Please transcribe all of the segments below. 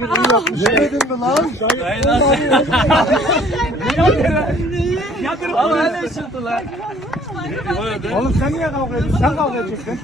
Yemedin mi lan? Oğlum sen niye kavga ediyorsun? Sen kavga edeceksin.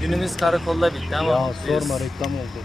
Günümüz karakolda bitti ama Sorma reklam oldu.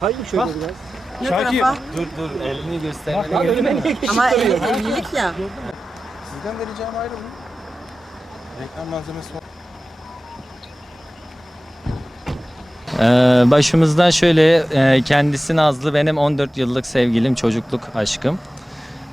Hayır şöyle biraz. Şakir. dur dur elini yok. Ama ev- evlilik ya. Sizden de ricam ayrı mı? Reklam malzemesi Ee, başımızdan şöyle e, kendisi Nazlı benim 14 yıllık sevgilim çocukluk aşkım.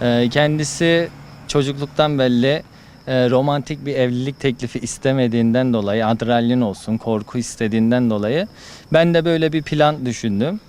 Ee, kendisi çocukluktan belli e, romantik bir evlilik teklifi istemediğinden dolayı adrenalin olsun korku istediğinden dolayı ben de böyle bir plan düşündüm.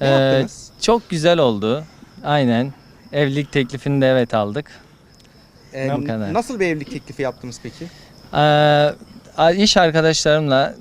Ne Ee, yaptınız? çok güzel oldu. Aynen. Evlilik teklifini de evet aldık. Ee, Bu kadar. nasıl bir evlilik teklifi yaptınız peki? Ee, iş arkadaşlarımla,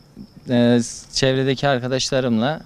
e, çevredeki arkadaşlarımla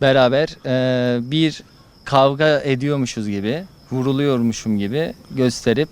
beraber e, bir kavga ediyormuşuz gibi, vuruluyormuşum gibi gösterip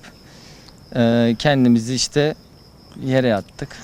e, kendimizi işte yere attık.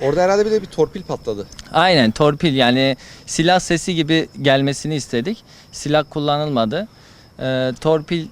Orada herhalde bir de bir torpil patladı. Aynen torpil yani silah sesi gibi gelmesini istedik. Silah kullanılmadı. Ee, torpil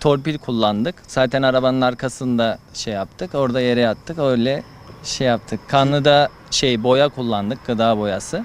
torpil kullandık. Zaten arabanın arkasında şey yaptık. Orada yere yattık. Öyle şey yaptık. Kanlı da şey boya kullandık. Gıda boyası.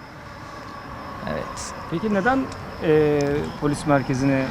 Evet. Peki neden eee, polis merkezine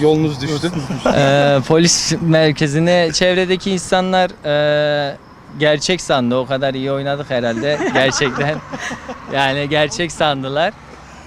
Yolunuz düştü. Ee, polis merkezine çevredeki insanlar e, gerçek sandı. O kadar iyi oynadık herhalde gerçekten. yani gerçek sandılar.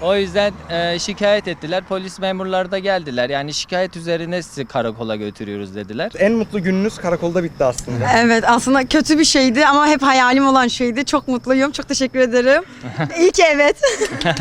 O yüzden e, şikayet ettiler. Polis memurları da geldiler. Yani şikayet üzerine sizi karakola götürüyoruz dediler. En mutlu gününüz karakolda bitti aslında. Evet aslında kötü bir şeydi ama hep hayalim olan şeydi. Çok mutluyum. Çok teşekkür ederim. İyi ki evet.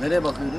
Nereye bakıyoruz?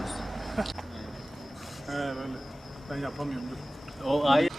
O ayrı.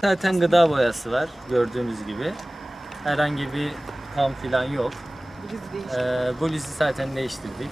Zaten gıda boyası var gördüğünüz gibi. Herhangi bir kan filan yok. Ee, Blues'u zaten değiştirdik.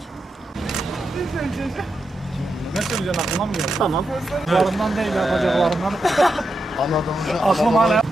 ne söyleyeceksin aklıma mı geldi? Tamam. Varından değil yapacaklarından. Anadolu'da Aklım hala.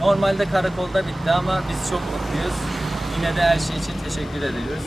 Normalde karakolda bitti ama biz çok mutluyuz. Yine de her şey için teşekkür ediyoruz.